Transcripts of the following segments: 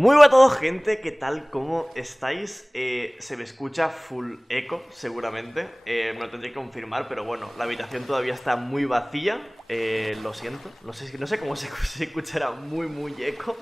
Muy buenas a todos gente, ¿qué tal? ¿Cómo estáis? Eh, se me escucha full eco, seguramente. Eh, Me lo tendré que confirmar, pero bueno, la habitación todavía está muy vacía. Eh, Lo siento, no sé, no sé cómo se, se escuchará muy muy eco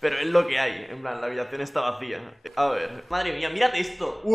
Pero es lo que hay, en plan, la habitación está vacía. A ver, madre mía, mírate esto. Me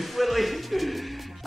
puedo ir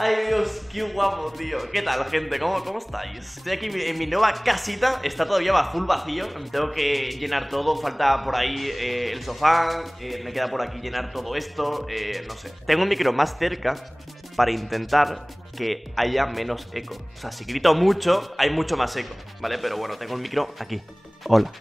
Ay Dios, qué guapo, tío. ¿Qué tal, gente? ¿Cómo, cómo estáis? Estoy aquí en mi nueva casita. Está todavía full vacío. Tengo que llenar todo. Falta por ahí eh, el sofá Me queda por aquí llenar todo esto eh, No sé. Tengo un micro más cerca Para intentar que haya menos eco. O sea, si grito mucho Hay mucho más eco ¿Vale? Pero bueno, tengo el micro aquí Hola.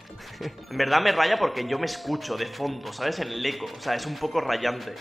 en verdad me raya porque yo me escucho de fondo, ¿sabes? En el eco. O sea, es un poco rayante.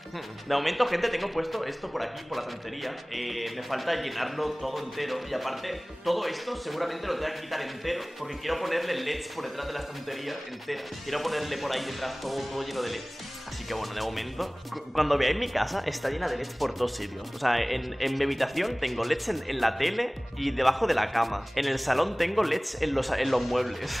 De momento, gente, tengo puesto esto por aquí, por la tontería. Eh, me falta llenarlo todo entero. Y aparte, todo esto seguramente lo tengo que quitar entero. Porque quiero ponerle LEDs por detrás de la estantería entera. Quiero ponerle por ahí detrás todo, todo lleno de LEDs. Así que bueno, de momento, cuando veáis mi casa, está llena de LEDs por todos sitios. O sea, en, mi habitación tengo LEDs en, la tele y debajo de la cama. En el salón tengo LEDs en los, en los muebles.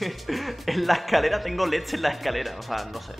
en la escalera tengo LEDs en la escalera. O sea, no sé.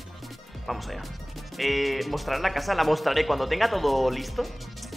Vamos allá. Eh, mostrar la casa, la mostraré cuando tenga todo listo.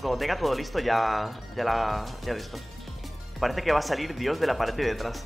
Cuando tenga todo listo ya, ya la... ya visto. Parece que va a salir Dios de la pared de detrás.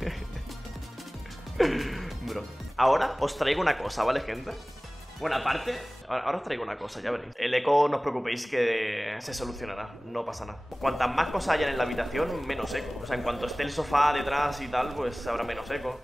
Bro. Ahora os traigo una cosa, ¿vale, gente? Bueno, aparte, ahora os traigo una cosa, ya veréis. El eco, no os preocupéis que se solucionará, no pasa nada. Cuantas más cosas hayan en la habitación, menos eco. O sea, en cuanto esté el sofá detrás y tal, pues habrá menos eco.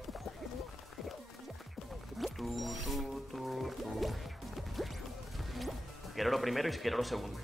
Quiero lo primero y quiero lo segundo.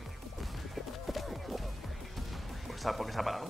Porque se ha parado.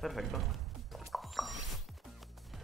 Perfecto.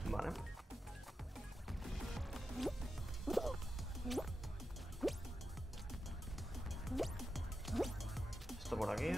Vale. Esto por aquí.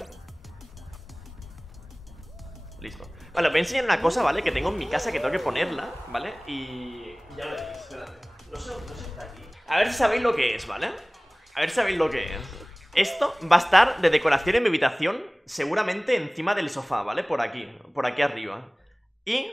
Listo. Vale, os voy a enseñar una cosa, ¿vale? Que tengo en mi casa que tengo que ponerla, ¿vale? Y... Ya veréis, espérate. No sé, no sé está aquí. A ver si sabéis lo que es, ¿vale? A ver si sabéis lo que es. Esto va a estar de decoración en mi habitación, seguramente encima del sofá, ¿vale? Por aquí, por aquí arriba. Y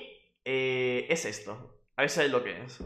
eh, es esto. A ver si sabéis lo que es.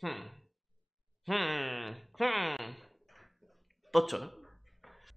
Hmm. Hmm. Hmm. Tocho, ¿eh?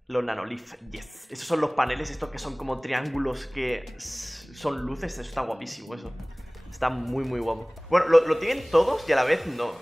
Los nanolith, yes. Esos son los paneles estos que son como triángulos que son luces. Eso está guapísimo, eso. Está muy, muy guapo. Bueno, lo tienen todos y a la vez no.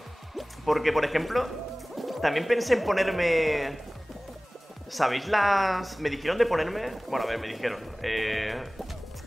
Porque, por ejemplo, también pensé en ponerme... ¿Sabéis las...? Me dijeron de ponerme... Bueno, a ver, me dijeron eh...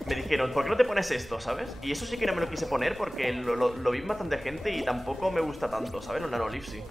Me dijeron, ¿por qué no te pones esto, sabes? Y eso sí que no me lo quise poner porque lo, lo, vi bastante gente y tampoco me gusta tanto, ¿sabes? Un nanolipsy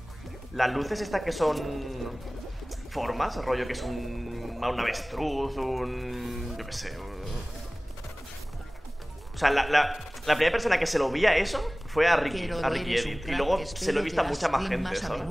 Las luces estas que son... Formas, rollo que es un... Un avestruz, un... Yo qué sé, O sea, la, la primera persona que se lo vi a eso fue a Ricky, a Ricky Edit. Y luego se lo he visto a mucha más gente, ¿sabes?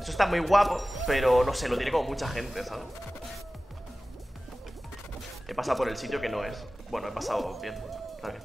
Eso está muy guapo, pero no sé, lo tiene como mucha gente, ¿sabes? He pasado por el sitio que no es. Bueno, he pasado bien. Está bien.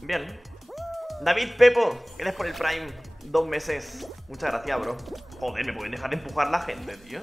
Bien. David Pepo, eres por el Prime. Dos meses. Muchas gracias, bro. Joder, ¿me pueden dejar de empujar la gente, tío?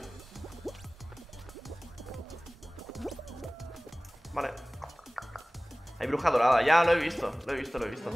Hay bruja dorada, ya lo he visto, lo he visto, lo he visto.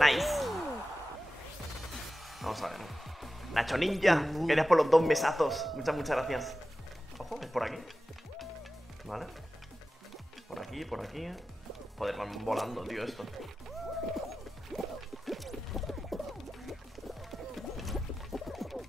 Nice. Vamos a ver. Nacho Ninja, gracias por los dos mesazos. Muchas, muchas gracias. Ojo, es por aquí. Vale. Por aquí, por aquí. Joder, van volando, tío, esto.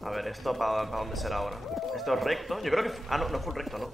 A ver, ¿esto para, para dónde será ahora? ¿Esto es recto? Yo creo que... Ah, no, no es full recto, ¿no?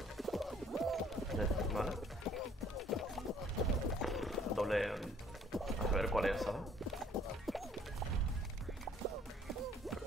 Vale A ver cuál es, ¿sabes?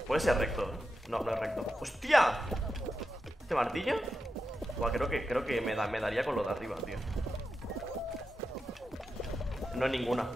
Puede ser recto, ¿eh? No, no es recto ¡Hostia! ¿Este martillo? creo que, creo que me, da, me daría con lo de arriba, tío No es ninguna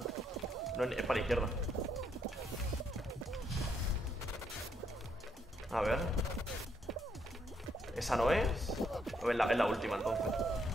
no es, para la izquierda A ver ¿Esa no es? Es la, es la última entonces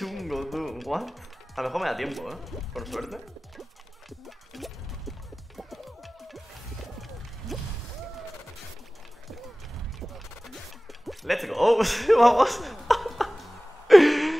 chungo, tú. ¿What? A lo mejor me da tiempo, ¿eh? Por suerte. Let's go. Vamos.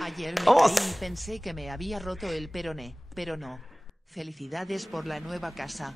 Ayer me Vamos. caí y pensé que me había roto el peroné, pero no. Felicidades por la nueva casa.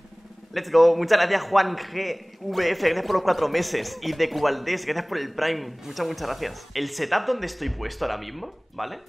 Let's go. Muchas gracias, Juan GVF. Gracias por los cuatro meses. Y de Cubaldés, gracias por el Prime. Muchas, muchas gracias. El setup donde estoy puesto ahora mismo, ¿vale?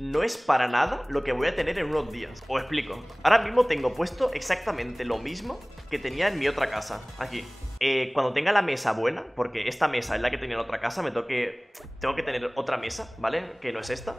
No es para nada lo que voy a tener en unos días. Os explico. Ahora mismo tengo puesto exactamente lo mismo que tenía en mi otra casa. Aquí. Eh, cuando tenga la mesa buena, porque esta mesa es la que tenía en otra casa, me tengo que, tengo que tener otra mesa, ¿vale? Que no es esta.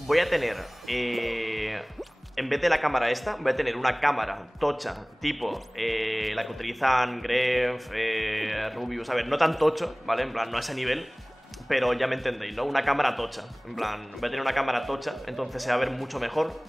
Voy a tener, eh, en vez de la cámara esta, voy a tener una cámara tocha, tipo eh, la que utilizan Gref, eh, Rubius, a ver, no tan tocho, ¿vale? En plan, no a ese nivel, pero ya me entendéis, ¿no? Una cámara tocha, en plan, voy a tener una cámara tocha, entonces se va a ver mucho mejor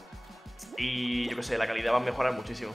y yo qué sé, la calidad va a mejorar muchísimo.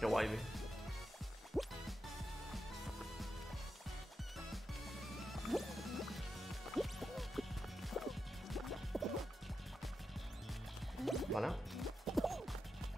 Qué guay, tío.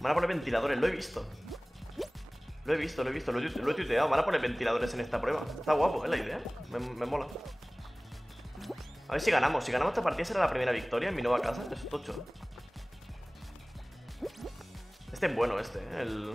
Van a poner ventiladores, lo he visto. Lo he visto, lo he visto, lo he, lo he tuiteado. Van a poner ventiladores en esta prueba. Está guapo, es la idea. Me, me mola. A ver si ganamos. Si ganamos esta partida será la primera victoria en mi nueva casa. Eso es tocho. Este es bueno, este, ¿eh? El...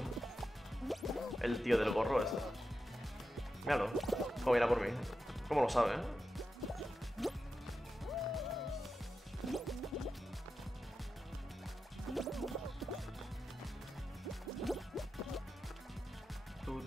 El tío del gorro ese. Míralo. Cómo a por mí. ¿Cómo lo sabe, eh?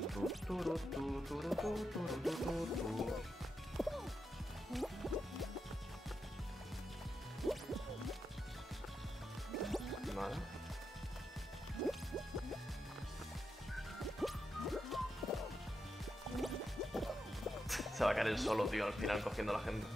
Se va a caer el solo, tío, al final cogiendo a la gente.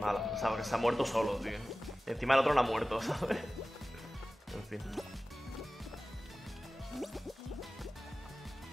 Mala, o sea, que se ha muerto solo, tío. Encima el otro no ha muerto, ¿sabes? En fin.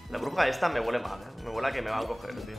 La bruja esta me huele mal, ¿eh? Me huele a que me va a coger, tío.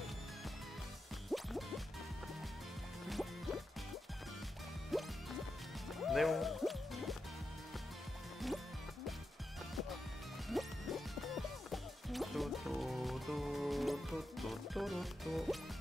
Tu,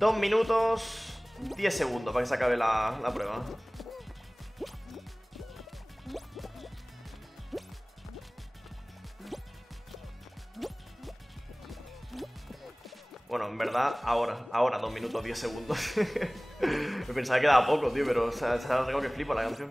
Dos minutos, 10 segundos para que se acabe la, la prueba. Bueno, en verdad, ahora, ahora, dos minutos, 10 segundos. Me pensaba que quedaba poco, tío, pero se, se ha que flipa la canción.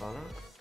Vale.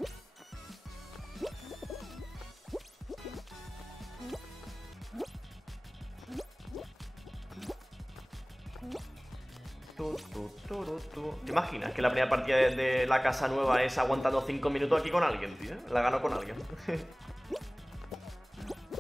¿Te imaginas que la primera partida de, de la casa nueva es aguantando 5 minutos aquí con alguien, tío? La gano con alguien.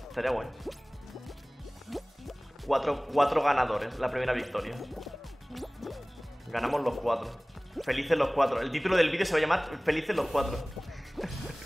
Estaría guay. Cuatro, cuatro ganadores, la primera victoria. Ganamos los cuatro. Felices los cuatro. El título del vídeo se va a llamar Felices los cuatro.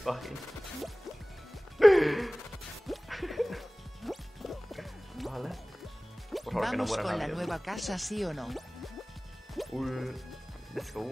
Vale. Por favor, que no Vamos con la nueva casa, sí o no. Let's go.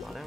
Vale.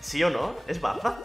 ¿Sí o no? ¿Es Baza?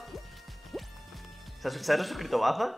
¿Se ha, se ha resuscrito Baza?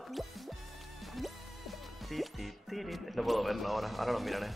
No puedo verlo ahora, ahora lo miraré.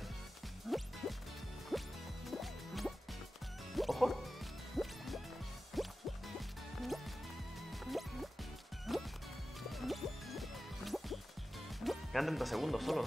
30 segundos solo.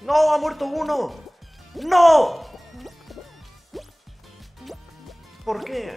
¡No! ¡Ha muerto uno! ¡No! ¿Por qué?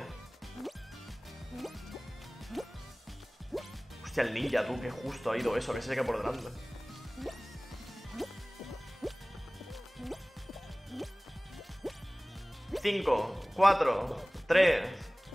Hostia, el ninja, tú, que justo ha ido eso, que se queda por delante. Cinco, cuatro, tres,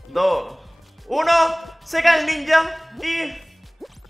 dos, uno. Se cae el ninja y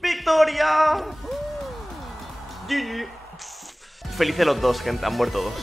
victoria. GG. Felices los dos, gente, han muerto dos.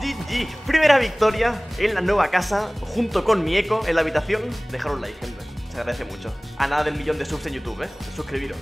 GG. Primera victoria en la nueva casa, junto con mi eco en la habitación. Dejaros un like, gente. Se agradece mucho. A nada del millón de subs en YouTube, ¿eh? Suscribiros.